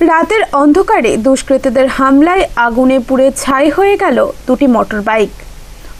রাতের অন্ধকারে দুষ্কৃতীদের হামলায় আগুনে পুড়ে ছাই হয়ে গেল দুটি মোটর বাইক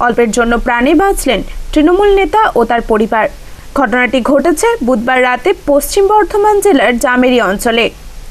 অল্পের জন্য প্রাণে বাঁচলেন তৃণমূল নেতা ও তার পরিবার। ঘটনাটি ঘটেছে বুধবার রাতে পশ্চিম বর্ধমান জেলার জামেরি অঞ্চলে।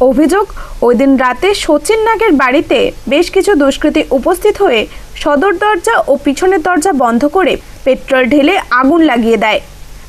অভিযোগ ওই দিন রাতে সচিন নাগের বাড়িতে বেশ কিছু দুষ্কৃতী উপস্থিত হয়ে সদর দরজা ও পিছনের দরজা বন্ধ করে পেট্রোল ঢেলে আগুন লাগিয়ে দেয়।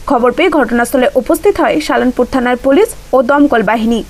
খবর পেয়ে ঘটনাস্থলে উপস্থিত হয় সালানপুর থানার পুলিশ ও দমকল বাহিনী।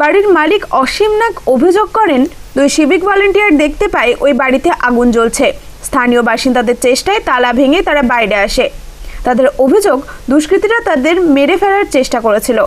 বাড়ির মালিক অসীম নাগ অভিযোগ করেন, দুই সিভিক ভলেন্টিয়ার দেখতে পায় ওই বাড়িতে আগুন জ্বলছে। স্থানীয় বাসিন্দাদের চেষ্টায় তালা ভেঙে তারা বাইরে আসে। তাদের অভিযোগ, দুষ্কৃতীরা তাদের মেরে ফেলার চেষ্টা করেছিল।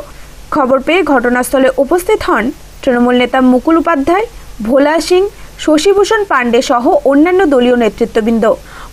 খবর পেয়ে ঘটনাস্থলে উপস্থিত হন তৃণমূল নেতা মুকুল উপাধ্যায়, ভোলা সিং, শশীভূষণ পাণ্ডে সহ অন্যান্য দলীয় নেতৃত্ববৃন্দ।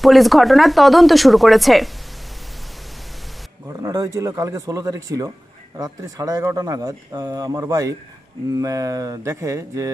পুলিশ ঘটনার তদন্ত শুরু করেছে। ঘটনাটা হয়েছিল কালকে ষোলো তারিখ ছিল। রাত্রি সাড়ে এগারোটা নাগাদ আমার বাইক দেখে যে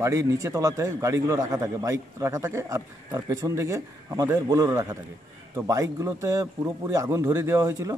বাড়ির নিচে তলাতে গাড়িগুলো রাখা থাকে, বাইক রাখা থাকে আর তার পেছন দিকে আমাদের বোলেরো রাখা থাকে। তো বাইকগুলোতে পুরোপুরি আগুন ধরে দেওয়া হয়েছিল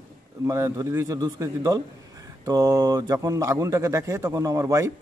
মানে ধরে দিয়েছিল দুষ্কৃতী দল। তো যখন আগুনটাকে দেখে তখন আমার বাইক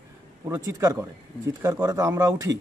পুরো চিৎকার করে। চিৎকার করে তো আমরা উঠি,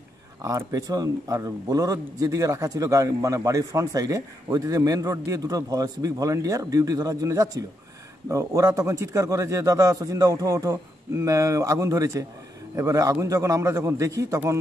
আর পেছন, আর বোলেরো যেদিকে রাখা ছিল মানে বাড়ির ফ্রন্ট সাইডে ওই দিকে মেন রোড দিয়ে দুটো সিভিক ভলেন্টিয়ার ডিউটি ধরার জন্য যাচ্ছিল। ওরা তখন চিৎকার করে যে, দাদা, সচিনদা, ওঠো ওঠো। আগুন ধরেছে। এবারে আগুন যখন আমরা যখন দেখি, তখন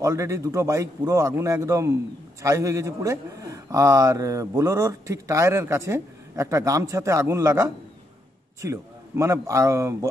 অলরেডি দুটো বাইক পুরো আগুনে একদম ছাই হয়ে গেছে পুড়ে। আর বোলেরোর ঠিক টায়ারের কাছে একটা গামছাতে আগুন লাগা ছিল। মানে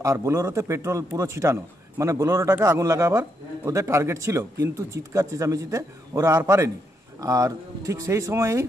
আর বোলেরোতে পেট্রোল পুরো ছিটানো। মানে বোলেরোটাকে আগুন লাগাবার ওদের টার্গেট ছিল। কিন্তু চিৎকার চেঁচামেচিতে ওরা আর পারেনি। আর ঠিক সেই সময়েই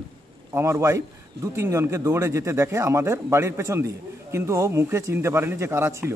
আমার ওয়াইফ দু তিনজনকে দৌড়ে যেতে দেখে আমাদের বাড়ির পেছন দিয়ে। কিন্তু ও মুখে চিনতে পারেনি যে কারা ছিল।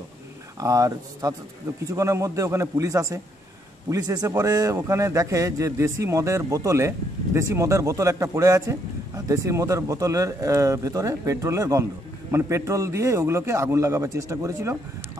আর কিছুক্ষণের মধ্যে ওখানে পুলিশ আসে। পুলিশ এসে পরে ওখানে দেখে যে দেশি মদের বোতলে দেশি মদের বোতল একটা পড়ে আছে আর দেশি মদের বোতলের ভেতরে পেট্রোলের গন্ধ। মানে পেট্রোল দিয়ে ওগুলোকে আগুন লাগাবার চেষ্টা করেছিল।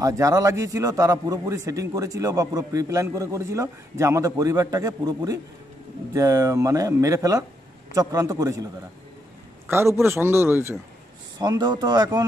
আর যারা লাগিয়েছিল তারা পুরোপুরি সেটিং করেছিল বা পুরো প্রি প্ল্যান করে করেছিল যে আমাদের পরিবারটাকে পুরোপুরি মানে মেরে ফেলার চক্রান্ত করেছিল তারা। কার উপরে সন্দেহ রয়েছে? সন্দেহ তো এখন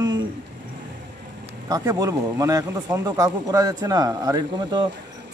কাকে বলব? মানে এখন তো সন্দেহ কাউকে করা যাচ্ছে না। আর এরকমে তো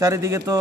চারিদিকে তো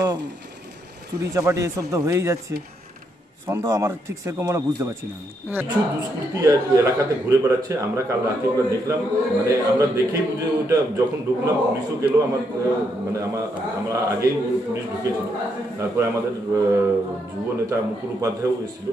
চুরি চাপাটি এসব তো হয়েই যাচ্ছে। সন্দেহ আমার ঠিক সেরকম মানে বুঝতে পারছি না কিছু দুষ্কৃতি এলাকাতে ঘুরে বেড়াচ্ছে। আমরা কাল রাতে ওটা দেখলাম। মানে আমরা দেখেই বুঝে ওটা যখন ঢুকলাম, পুলিশও গেল আমার মানে আমার, আমরা আগেই পুলিশ ঢুকেছিল। তারপরে আমাদের যুব নেতা মুকুল উপাধ্যায়ও এসেছিল।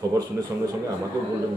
খবর শুনে সঙ্গে সঙ্গে আমাকেও বললেন।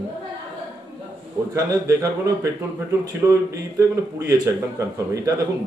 ওইখানে দেখার পরে পেট্রোল পেট্রোল ছিল ইতে মানে পুড়িয়েছে একদম কনফার্ম এটা দেখুন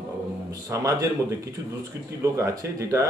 সমাজের মধ্যে কিছু দুষ্কৃতি লোক আছে যেটা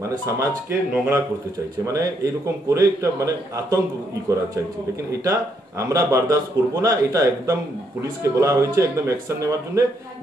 মানে সমাজকে নোংরা করতে চাইছে। মানে এরকম করে একটা মানে আতঙ্ক ই করা চাইছে। লেকিন এটা আমরা বারদাস্ত করব না, এটা একদম পুলিশকে বলা হয়েছে, একদম অ্যাকশন নেওয়ার জন্য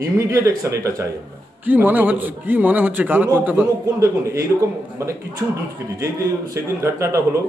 ইমিডিয়েট অ্যাকশন এটা চাই আমরা। কি মনে হচ্ছে কি মনে হচ্ছে কারা করতে পারে? কোন দেখুন এইরকম মানে কিছু দুষ্কৃতি যেই সেদিন ঘটনাটা হলো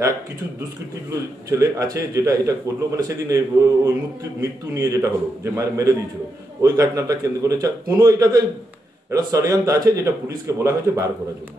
এক কিছু দুষ্কৃতি ছেলে আছে যেটা এটা করল মানে সেদিন এই ওই মৃত্যু মৃত্যু নিয়ে যেটা হলো যে মার- মেরে দিয়েছিল ওই ঘটনাটা কেন্দ্র করে কোনো এটাতে একটা ষড়যন্ত্র আছে যেটা পুলিশকে বলা হয়েছে বার করার জন্য।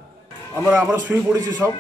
আমরা আমরা শুয়ে পড়েছি সব।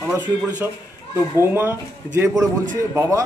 আমরা শুয়ে পড়ি সব। তো বৌমা যে পড়ে বলছে বাবা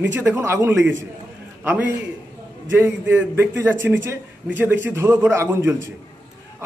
নিচে দেখুন আগুন লেগেছে। আমি যেই দেখতে যাচ্ছি নিচে নিচে দেখছি ধরো করে আগুন জ্বলছে।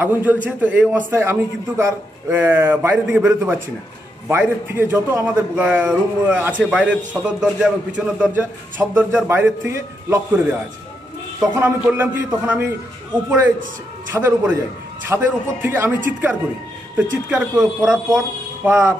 আগুন জ্বলছে তো এই অবস্থায় আমি কিন্তু আর বাইরের দিকে বেরোতে পারছি না। বাইরের থেকে যত আমাদের রুম আছে, বাইরের সদর দরজা এবং পিছনের দরজা, সব দরজার বাইরের থেকে লক করে দেওয়া আছে। তখন আমি করলাম কি, তখন আমি উপরে ছাদের উপরে যাই। ছাদের উপর থেকে আমি চিৎকার করি। তো চিৎকার করার পর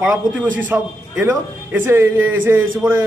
পাড়া প্রতিবেশী সব এলো, এসে এসে এসে পরে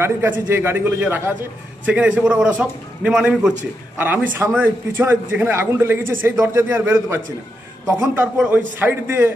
গাড়ির কাছে যে গাড়িগুলো যে রাখা আছে, সেখানে এসে পরে ওরা সব নেমানেমি করছে। আর আমি সামনে পিছনে যেখানে আগুনটা লেগেছে, সেই দরজা দিয়ে আর বেরোতে পারছি না। তখন তারপর ওই সাইড দিয়ে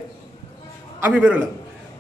আমি বেরোলাম।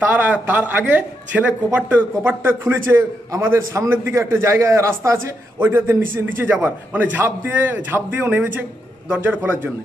তার তার আগে ছেলে কপারটা কপারটা খুলেছে আমাদের সামনের দিকে একটা জায়গায় রাস্তা আছে, ওইটাতে নিচে নিচে যাবার। মানে ঝাঁপ দিয়ে ঝাঁপ দিয়েও নেমেছে দরজাটা খোলার জন্য।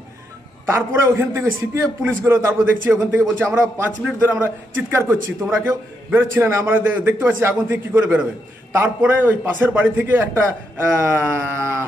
তারপরে ওখান থেকে সিপিএফ পুলিশগুলো তারপর দেখছি ওখান থেকে বলছে আমরা পাঁচ মিনিট ধরে আমরা চিৎকার করছি তোমরা কেউ বেরোচ্ছিলে না আমরা দেখতে পাচ্ছি আগুন থেকে কী করে বেরোবে। তারপরে ওই পাশের বাড়ি থেকে একটা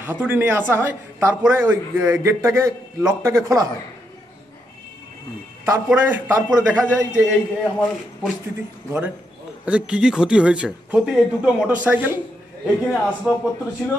হাতুড়ি নিয়ে আসা হয় তারপরে ওই গেটটাকে লকটাকে খোলা হয়। তারপরে তারপরে দেখা যায় যে এই এই আমার পরিস্থিতি ঘরে। আচ্ছা কি কি ক্ষতি হয়েছে? ক্ষতি এই দুটো মোটর সাইকেল এইখানে আসবাবপত্র ছিল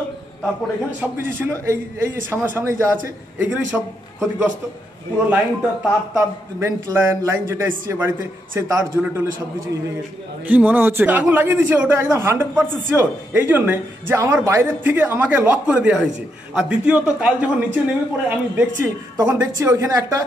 তারপর এখানে সব কিছু ছিল এই এই সামনাসামনি যা আছে এইগুলোই সব ক্ষতিগ্রস্ত। পুরো লাইনটা তার তার মেন্ট লাইন লাইন যেটা এসছে বাড়িতে সেই তার জ্বলে টলে সব কিছু হয়ে গেছে। কি মনে হচ্ছে আগুন লাগিয়ে দিয়েছে ওটা একদম হান্ড্রেড পার্সেন্ট শিওর এই জন্যে যে আমার বাইরের থেকে আমাকে লক করে দেওয়া হয়েছে। আর দ্বিতীয়ত কাল যখন নিচে নেমে পড়ে আমি দেখছি তখন দেখছি ওইখানে একটা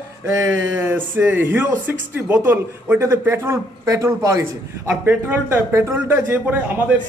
সে হিরো সিক্সটি বোতল ওইটাতে পেট্রোল পেট্রোল পাওয়া গেছে। আর পেট্রোলটা পেট্রোলটা যে পরে আমাদের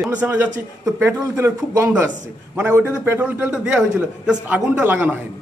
সামনে সামনে যাচ্ছি তো পেট্রোল তেলের খুব গন্ধ আসছে। মানে ওইটাতে পেট্রোল তেলটা দেওয়া হয়েছিল জাস্ট আগুনটা লাগানো হয়নি।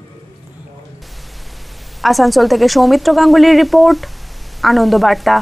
আসানসোল থেকে সৌমিত্র গাঙ্গুলির রিপোর্ট আনন্দ বার্তা